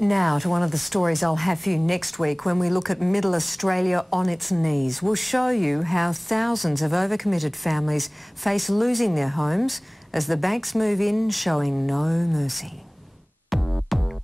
Now to one of the stories I'll have for you next week when we look at middle Australia on its knees. We'll show you how thousands of overcommitted families face losing their homes as the banks move in showing no mercy.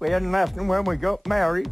We had nothing when we got married.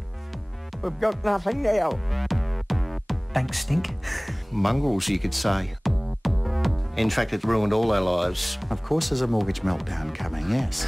We've got nothing now. Banks stink. Mongrels, you could say. In fact, it ruined all our lives. Of course there's a mortgage meltdown coming, yes.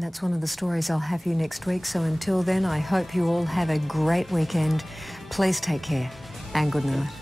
And that's one of the stories I'll have you next week. So until then, I hope you all have a great weekend. Please take care and good night.